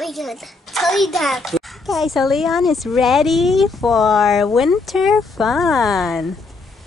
We can tell you that. Okay, so Leon is ready for winter fun.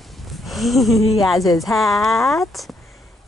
he has his hat,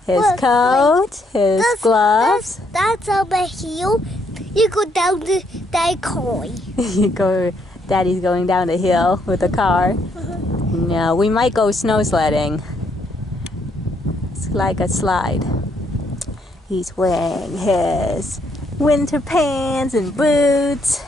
his Look, coat, his That's- gloves. That's, that's over here. You go down the that coin. you go, Daddy's going down the hill with the car. Uh-huh. No, we might go snow sledding. It's like a slide. He's wearing his winter pants and boots.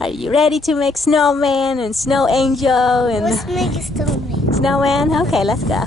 Are you ready to make snowman and snow angel and Let's make a snowman. snowman? Okay, let's go.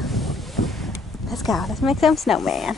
Let's go. Let's make some snowman.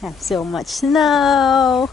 Have so much snow.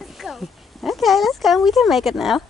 Let's go. Okay, let's go. We can make it now.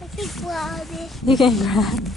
I think grab it. You can grab.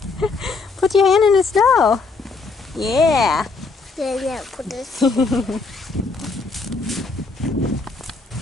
Put your hand in the snow. Yeah. Yeah.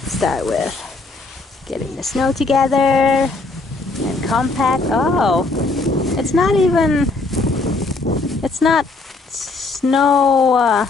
Start with getting the snow together and compact. Oh, it's not even. It's not snow. Uh,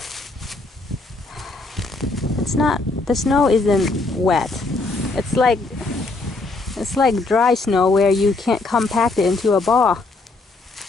it's not. The snow isn't wet. It's like. It's like dry snow where you can't compact it into a ball.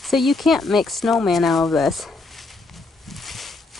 So you can't make snowman out of this.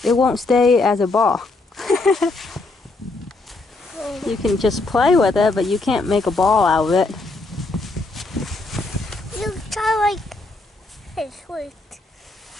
It won't stay as a ball. You can just play with it, but you can't make a ball out of it. You try like this with.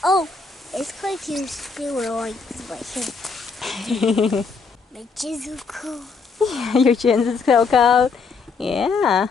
Oh, it's quite you feel like my. My chisel cool. yeah, your chin is so cold. Yeah.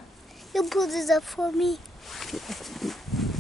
You pull this up for me.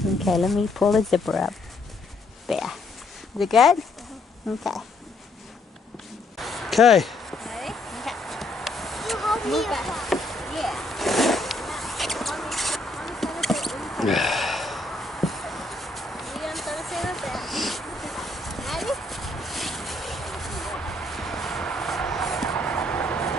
Okay, let me pull the zipper up. There. Is it good? Okay. Okay. You help me up.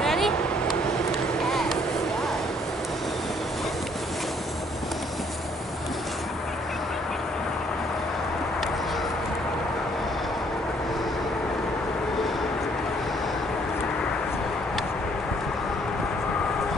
Ready?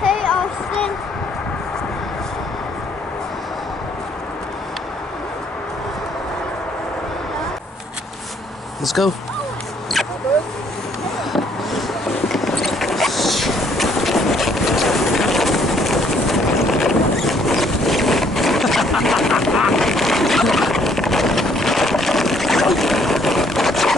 Hey, Austin. Let's go.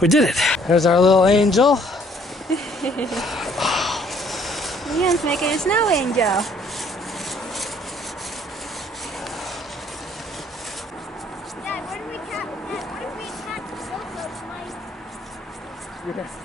We did it. There's our little angel. Leon's making a snow angel. Dad, what do we catch? Dad, what if we catch the silver tonight?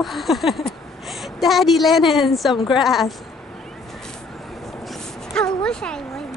Daddy Lennon some grass. I wish I would.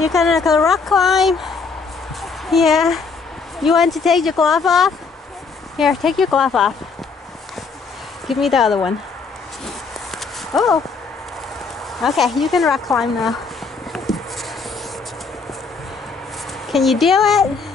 You're gonna go rock climb? Yeah. You want to take your glove off? Here, take your glove off. Give me the other one. Oh. Okay, you can rock climb now. Can you do it?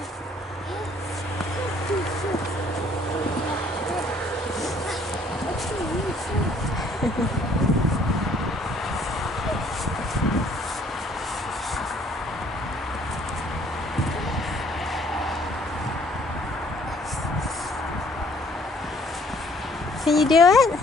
Can you do it?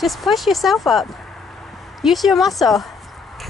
Just push yourself up. Use your muscle.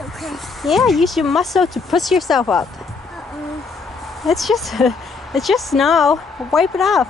Okay. Yeah, use your muscle to push yourself up. Uh-oh. It's just it's just snow. Wipe it off.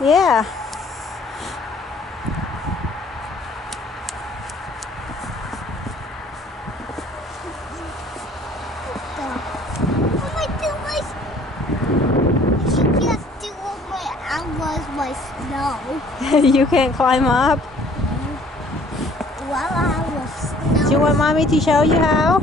Yeah. Oh my goodness! She just do all my hours my snow. you can't climb up. Do you want mommy to show you how?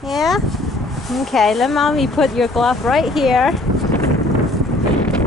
Yeah? Okay, let mommy put your glove right here.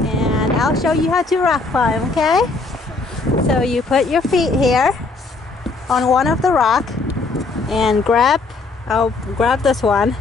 And I'll show you how to rock climb, okay? So you put your feet here on one of the rock and grab, I'll grab this one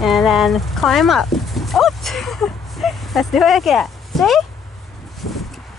and then climb up. Oops! Let's do it again. See?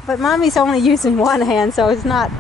But mommy's only using one hand, so it's not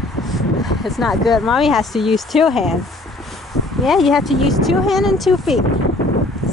it's not good. Mommy has to use two hands. Yeah, you have to use two hand and two feet.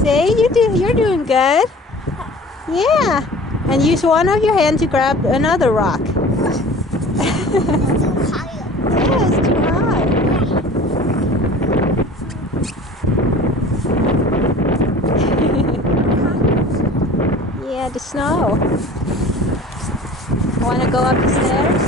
See, you do you're doing good. Yeah. And use one of your hands to grab another rock. Too high. Yeah, too high. Yeah, the snow. Want to go up the stairs?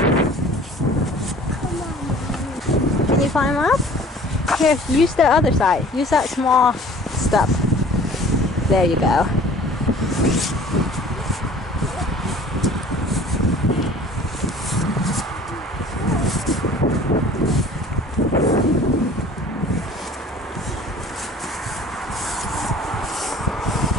Come on. Can you climb up? Here, use the other side. Use that small step. There you go.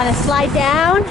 Want to slide down?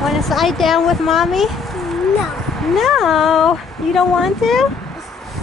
Want to slide down with mommy? No. No, you don't want to?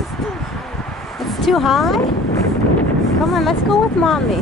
It's too high. It's too high? Come on, let's go with mommy.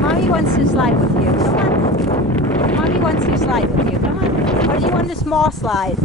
Mommy wants to slide with you. Come on. Mommy wants to slide with you. Come on. Or do you want the small slide?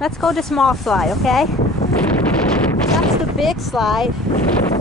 Let's go the small slide, okay? That's the big slide.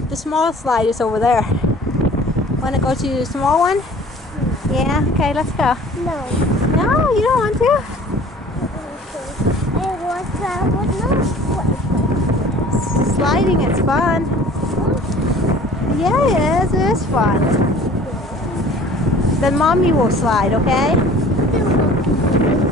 The small slide is over there. Want to go to the small one? Yeah, okay, let's go. No. No, you don't want to? I want that one. No. Sliding is fun. Yeah, it is. It is fun. Then mommy will slide, okay?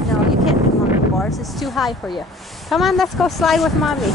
No, you can't do mommy bars. It's too high for you. Come on, let's go slide with mommy.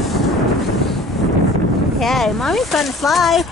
Okay, mommy's gonna slide.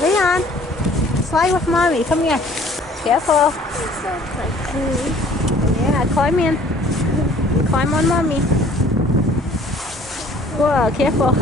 Leon, slide with mommy. Come here. Careful. Yeah, climb in. Climb on mommy. Whoa, careful.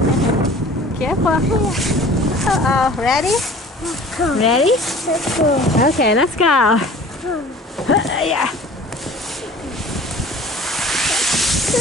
careful. Uh-oh, ready? Ready? Let's go. Okay, let's go. Yeah.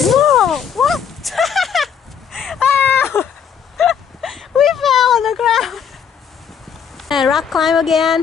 Whoa! What? Ow! we fell on the ground. And rock climb again.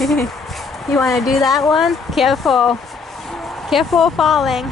you want to do that one? Careful. Careful falling.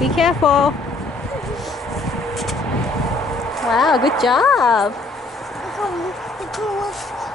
Be careful. Wow, good job.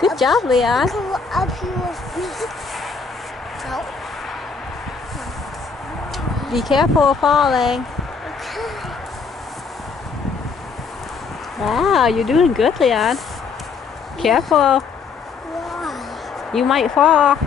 Good job, Leon. Come up here with me. Go. Be careful of falling. Okay. Wow, you're doing good, Leon. Careful. Why? You might fall.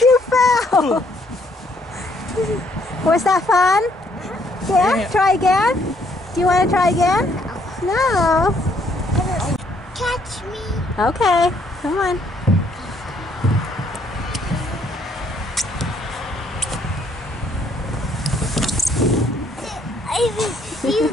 you fell. Was that fun? Yeah, Yeah. try again. Do you want to try again? No. Catch me. Okay, come on. I you,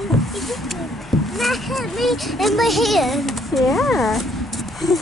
not hit me in my hand. Yeah.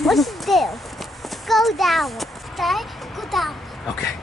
What's it do? Go down. Okay? Go down. Okay.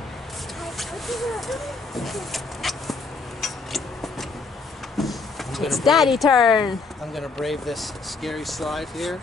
It's daddy turn. I'm gonna brave this scary slide here.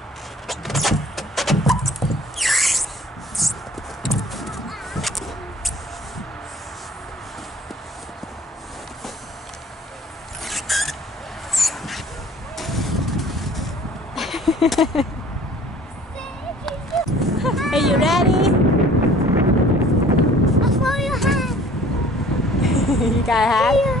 You got a hat? Here.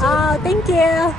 Oh, thank you.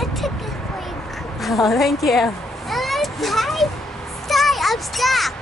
It took it for you. Oh, thank you. And hey, stay. I'm stuck.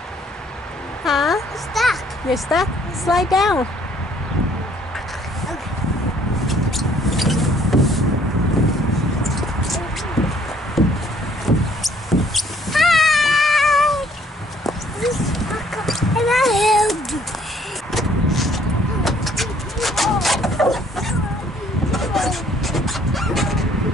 Huh? I'm stuck. You're stuck? Slide down. Hi. And I helped you.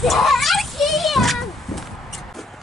Yeah, I see him.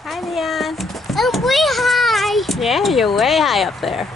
Hi, Leon. And we high. Yeah, you're way high up there.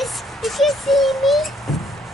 Is, is you see me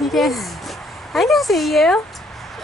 You can, I can see you.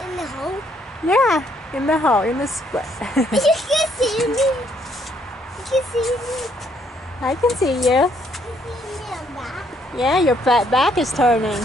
in the hole? Yeah, in the hole, in the split. You can see me. You can see me. I can see you. You can see me on back. Yeah, your fat back is turning.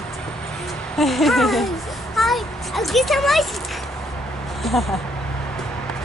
Hi. Hi. I'll get some ice.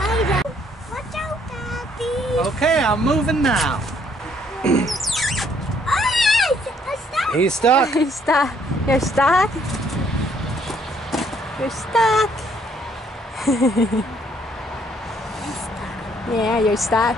Hi, Dad. Watch out, Daddy. Okay, I'm moving now. Ah, I'm stuck. He's stuck. You're stuck. You're stuck. You're stuck. yeah, you're stuck.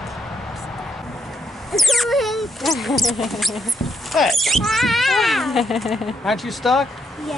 Hey, ah. aren't you stuck? Yeah.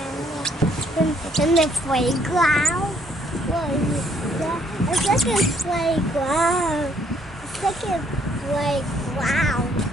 In, in the playground. What is that? It's like a playground. It's like a playground.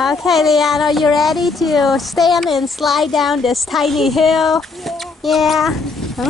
Okay, Leon, are you ready to stand and slide down this tiny hill? Yeah. Yeah.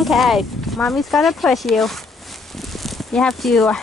Okay. Mommy's gonna push you. You have to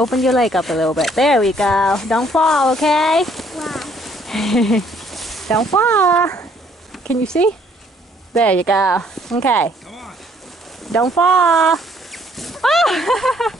open your leg up a little bit. There we go. Don't fall, okay? Wow. Don't fall. Can you see? There you go. Okay. Come on. Don't fall. Oh!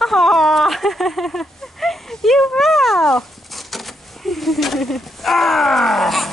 oh! you fell. Ah!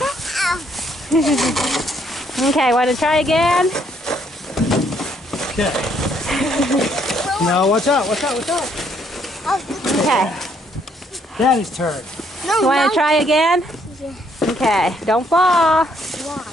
Okay, want to try again? Okay. No, watch out, watch out, watch out. Oh, Okay. Daddy's turn. no, You want to try again? Yeah. Okay. Don't fall. Why?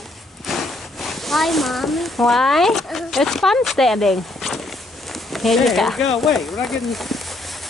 Why, Mommy? Why? It's fun standing. Here you go. here we go. Wait, we're not getting.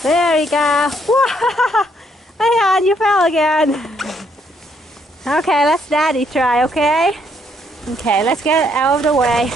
There you go. Whoa! Hang on, you fell again. Okay, let's Daddy try, okay? Okay, let's get out of the way.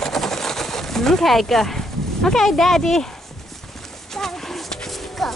Okay, good. Okay, Daddy. Daddy, go.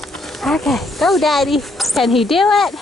Okay, go, Daddy. Can he do it?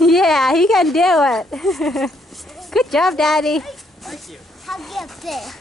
Yeah, he can do it. Good job, Daddy. Thank you. How get there?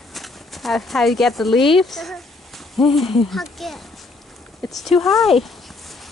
How, how you get the leaves? How get? It's too high.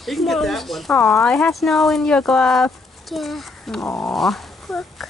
You can get that one. Aw, it has snow in your glove. Yeah. Aw, Look.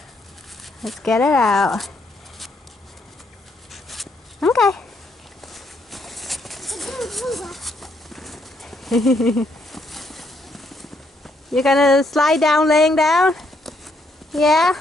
let's get it out. Okay. You're gonna slide down laying down? Yeah?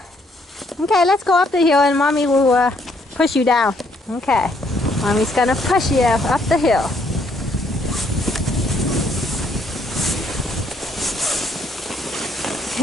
Okay, let's go up the hill and mommy will uh, push you down. Okay. Mommy's gonna push you up the hill.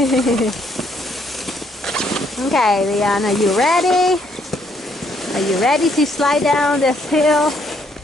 okay, Leon, are you ready? Are you ready to slide down this hill?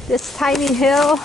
This tiny hill?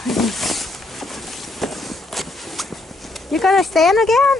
You're gonna stand again?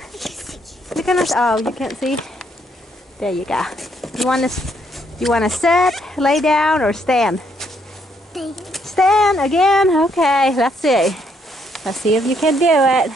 You're gonna, oh, you can't see? There you go. You wanna, you wanna sit, lay down, or stand? Stand again? Okay, let's see. Let's see if you can do it.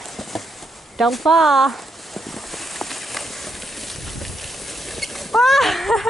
Don't fall.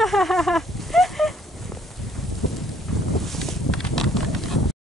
Ah!